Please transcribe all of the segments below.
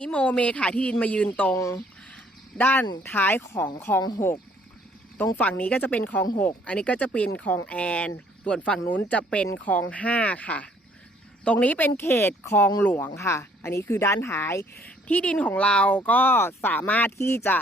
นี่โมเมค่ะที่ดินมายืนตรงด้านท้ายของคลองหกตรงฝั่งนี้ก็จะเป็นคลองหกอันนี้ก็จะเป็นคลองแอน ส่วนฝั่งนู้นจะเป็นคลองห้าค่ะ ตรงนี้เป็นเขตคลองหลวงค่ะ อันนี้คือด้านท้าย ที่ดินของเราก็สามารถที่จะ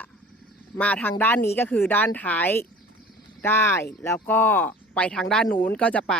มาทางด้านนี้ก็คือด้านท้ายได้ แล้วก็ไปทางด้านนู้นก็จะไป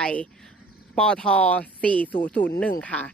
ปท4001 ค่ะ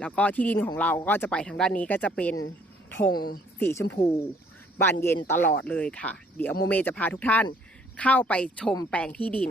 แล้วก็ที่ดินของเราก็จะไปทางด้านนี้ก็จะเป็นธงสีชมพู บานเย็นตลอดเลยค่ะ เดี๋ยวโมเมจะพาทุกท่านเข้าไปชมแปลงที่ดิน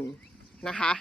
นะคะ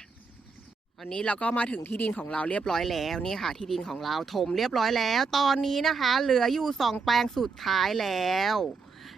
วันนี้เราก็มาถึงที่ดินของเราเรียบร้อยแล้วนี่ค่ะ ที่ดินของเราถมเรียบร้อยแล้ว ตอนนี้นะคะ เหลืออยู่สองแปลงสุดท้ายแล้ว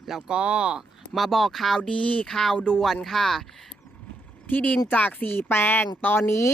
แล้วก็มาบอกข่าวดีข่าวด่วนค่ะ ที่ดินจากสี่แปลงตอนนี้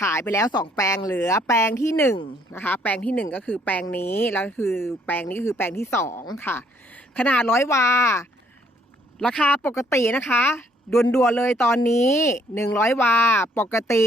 ขายไปแล้วสองแปลงเหลือแปลงที่หนึ่งนะคะแปลงที่หนึ่งก็คือแปลงนี้แล้วคือแปลงนี้คือแปลงที่สองค่ะ ขนาดร้อยวา ราคาปกตินะคะด่วนๆเลยตอนนี้ 100 วา ปกติ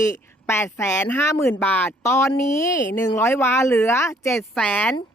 850,000 บาท ตอนนี้ 100 วาเหลือ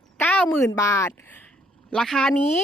790,000 บาท ราคานี้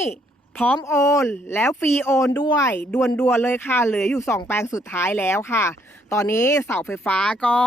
พร้อมโอน แล้วฟรีโอนด้วยด่วนๆเลยค่ะ เหลืออยู่ 2 แปลงสุดท้ายแล้วค่ะ ตอนนี้เสาไฟฟ้าก็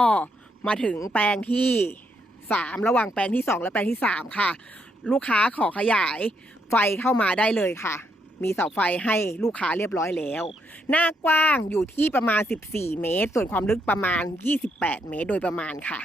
มาถึงแปลงที่ 3 ระหว่างแปลงที่ 2 และแปลงที่ 3 ค่ะ ลูกค้าขอขยายไฟเข้ามาได้เลยค่ะ มีเสาไฟให้ลูกค้าเรียบร้อยแล้ว หน้ากว้างอยู่ที่ประมาณ 14 เมตร ส่วนความลึกประมาณ 28 เมตรโดยประมาณค่ะ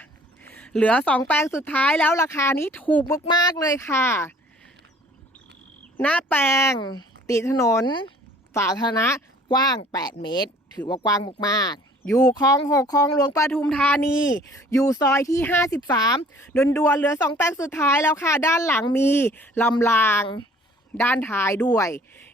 เหลือ 2 แปลงสุดท้ายแล้วราคานี้ถูกมากๆเลยค่ะ หน้าแปลงติดถนน สาธารณะกว้าง 8 เมตร ถือว่ากว้างมากๆ อยู่คลองหกคลองหลวงปทุมธานี อยู่ซอยที่ 53ดนดวนเหลือ2แปลงสุดท้ายแล้วค่ะ ด้านหลังมีลำราง ด้านท้ายด้วย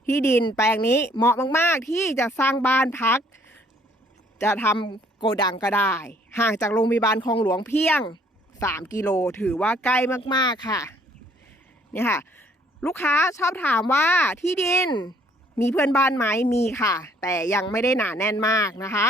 ที่ดินแปลงนี้เหมาะมากๆ ที่จะสร้างบ้านพัก จะทำโกดังก็ได้ ห่างจากโรงพยาบาลคลองหลวงเพียง 3 กิโลถือว่าใกล้มากๆค่ะ เนี่ยค่ะ ลูกค้าชอบถามว่าที่ดินมีเพื่อนบ้านไหมมีค่ะ แต่ยังไม่ได้หนาแน่นมากนะคะ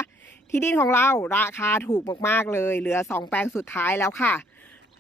ที่ดินของเราราคาถูกมากๆเลย เหลือ 2 แปลงสุดท้ายแล้วค่ะ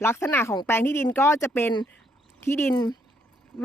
ลักษณะของแปลงที่ดินก็จะเป็นที่ดิน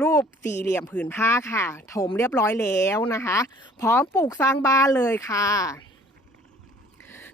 รูปสี่เหลี่ยมผืนผ้าค่ะ ถมเรียบร้อยแล้วนะคะ พร้อมปลูกสร้างบ้านเลยค่ะ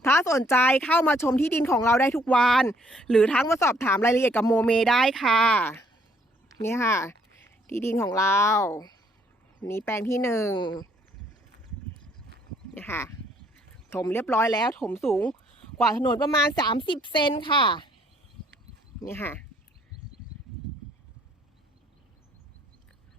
ถ้าสนใจเข้ามาชมที่ดินของเราได้ทุกวัน หรือทั้งมาสอบถามรายละเอียดกับโมเมได้ค่ะ นี่ค่ะ ที่ดินของเรานี่แปลงที่หนึ่งนี่ค่ะถมเรียบร้อยแล้ว ถมสูงกว่าถนนประมาณ30เซนค่ะ นี่ค่ะ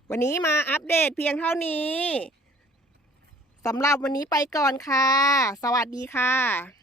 วันนี้มาอัปเดตเพียงเท่านี้สำหรับวันนี้ไปก่อนค่ะ สวัสดีค่ะ